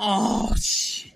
아, 씨.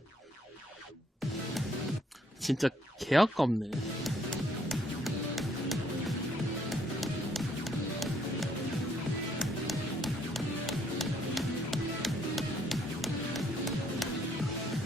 진짜 개 아깝네.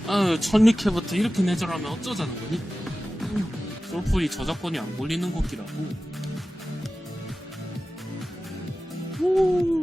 아유, 천리캐부터 이렇게 내절하면 어쩌자는 거니? 음, 솔풀이 저작권이 안 걸리는 곡이라고. 오.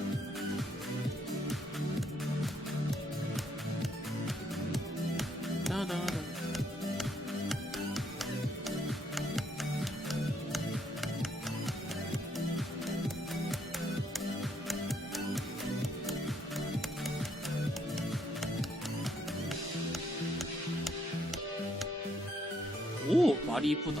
말이 이쁘다.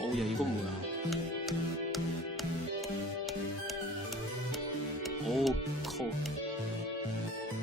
어우 야 이건 뭐야? 오우 커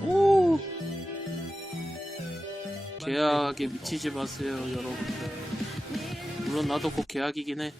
오 계약에 미치지 마세요 여러분들 물론 나도 곧 계약이긴 해.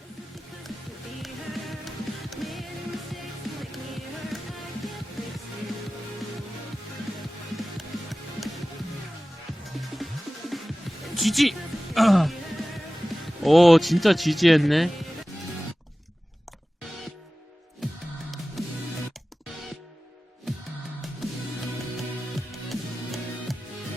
지지 오 진짜 지지했네.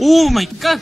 오 마이 갓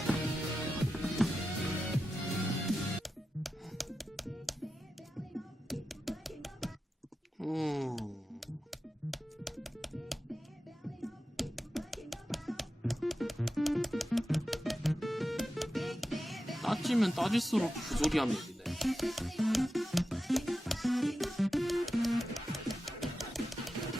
따지면 따질수록 부조리한 얘기네.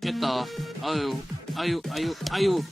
깼다. 아유, 아유, 아유, 아유.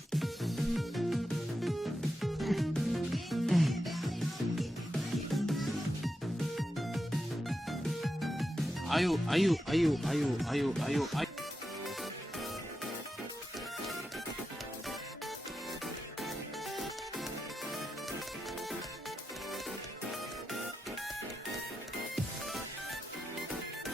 아유, 아유, 아유, 아유, 아유, 아유, 아유.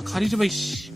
아, 가리지 마, 이씨.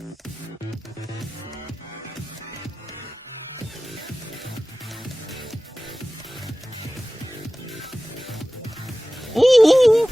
오오오!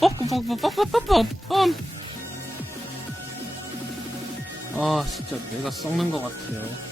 뻑뻑뻑뻑뻑뻑뻑! 아, 진짜 내가 썩는 것 같아요.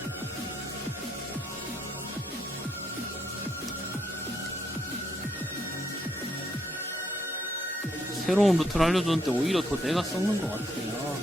새로운 루트를 알려줬는데 오히려 더 내가 썩는 것 같아요.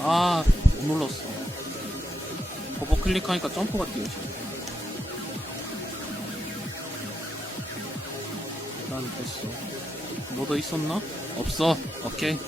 아, 못 눌렀어. 버버 클릭하니까 점프가 뛰어지네. 됐어. 뭐 더 있었나? 없어. 오케이.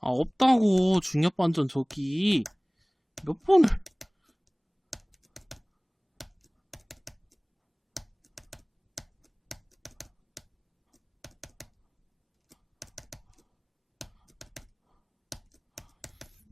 아, 없다고. 중력 반전 저기. 몇 번을.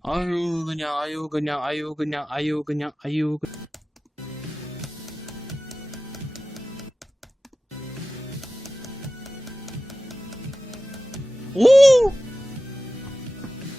아유 그냥 아유 그냥 아유 그냥 아유 그냥 아유 그... 오!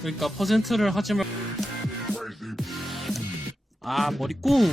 그러니까 퍼센트를 하지 말아 머리꿍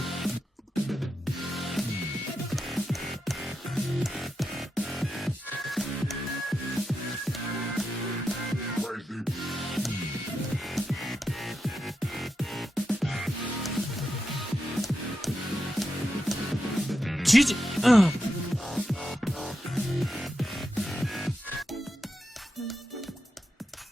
지지. 어.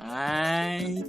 아이.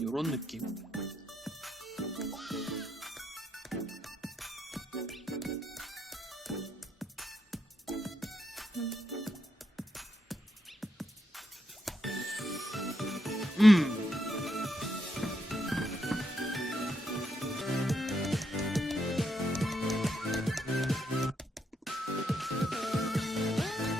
요런 느낌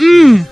음.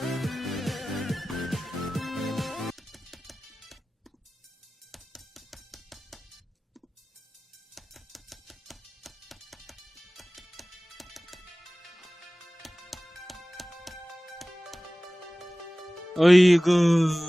어이구.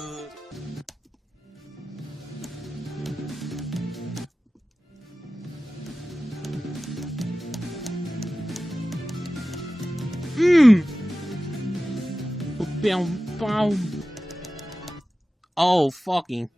Oh, fucking.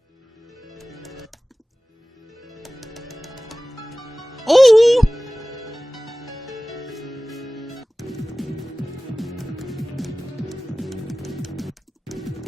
Oh!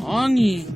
Ani.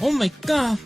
오 마이 갓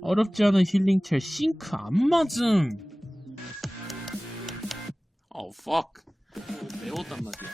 어렵지 않은 힐링첼 싱크 안 맞음. 어, fuck. 매웠단 말이야.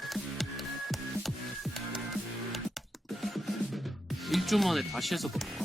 1주 만에 다시 해서 그런가?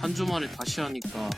한 주 만에 다시 하니까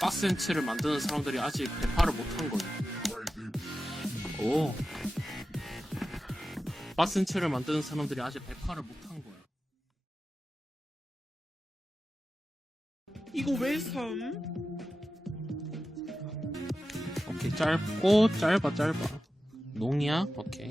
박센치를 만드는 사람들이 아직 배파를 못한 거야. 있고 바센체를 만드는 사람들이 아직 백화를 못한 거야. 이거 왜 섬? 오케이 짧고 짧아 짧아. 농이야? 오케이.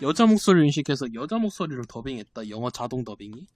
여자 목소리 인식해서 여자 목소리를 더빙했다. 영어 자동 더빙이.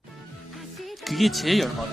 그게 제일 열받아.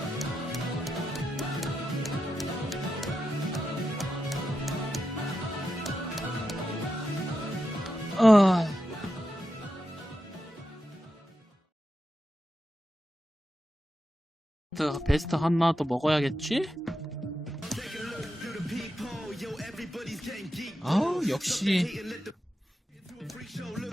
아. 베스트, 베스트 하나 더 먹어야겠지? 아우 역시.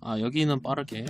아 여기는 빠르게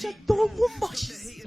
진짜 너무 맛있어.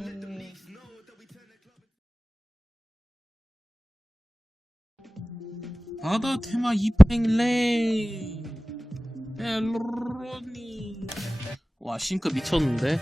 바다 테마 이팽레이 엘로니. 와 싱크 미쳤는데?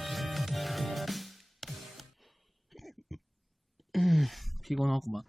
음, 피곤하구만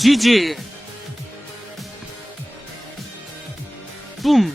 지지. 뿜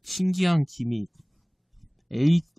신기한 기믹.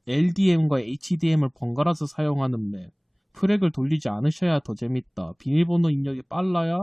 LDM과 HDM을 번갈아서 사용하는 맵. 프랙을 돌리지 않으셔야 더 재밌다. 비밀번호 입력이 빨라야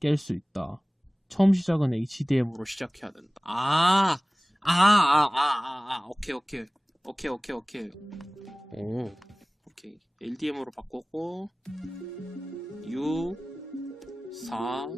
깰 수 있다. 처음 시작은 HDM으로 시작해야 된다. 아 아, 아, 아, 아, 아, 오케이, 오케이, 오케이, 오케이, 오케이. 오, 오케이. LDM으로 바꿨고 6, 4,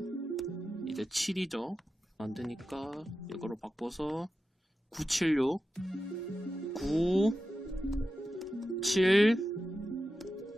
이제 7이죠. 안 되니까 이거로 바꿔서 976, 9, 7,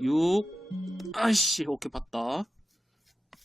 6, 아이씨, 오케이, 봤다.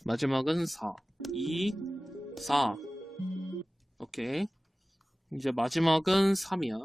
마지막은 4, 2, 4. 오케이. 이제 마지막은 3이야.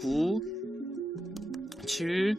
9, 7,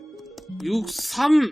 6, 3!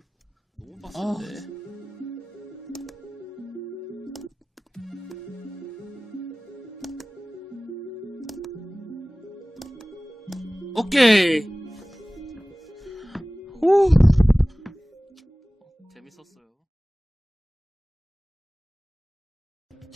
너무 빡센데. 오케이!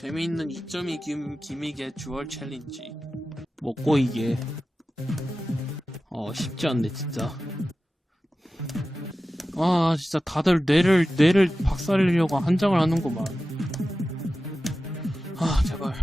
재미있는 2.2 김, 기믹의 주얼 챌린지. 먹고 이게. 어, 쉽지 않네, 진짜. 아, 진짜 다들 뇌를, 뇌를 박살내려고 한장을 하는구만. 아, 제발.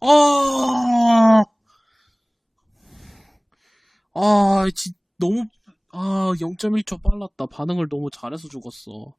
아, 아, 지, 너무, 아, 0.1초 빨랐다. 반응을 너무 잘해서 죽었어.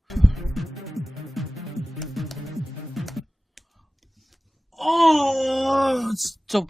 아, 진짜,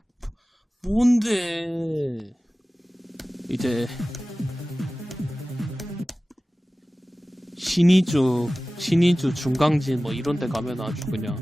뭔데. 이제, 신이주, 신이주, 중강진 뭐 이런 데 가면 아주 그냥.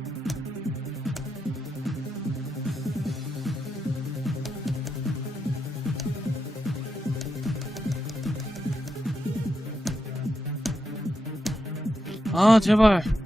아, 제발.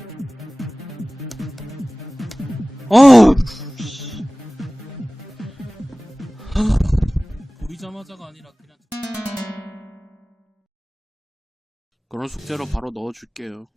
어! 보이자마자가 아니라 그냥. 그런 숙제로 바로 넣어줄게요.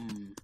음.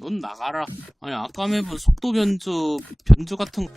넌 나가라. 아니 아까 맵은 속도 변주 변주 같은 거-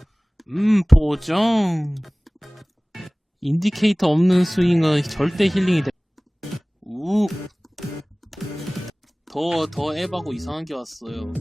음 보정. 인디케이터 없는 스윙은 절대 힐링이 돼. 우. 더, 더 앱하고 이상한 게 왔어요.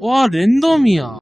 와, 랜덤이야.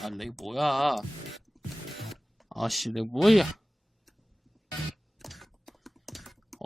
아, 렉 뭐야. 아씨, 렉 뭐야.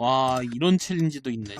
와, 이런 챌린지도 있네.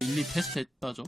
일리 테스트 했다죠?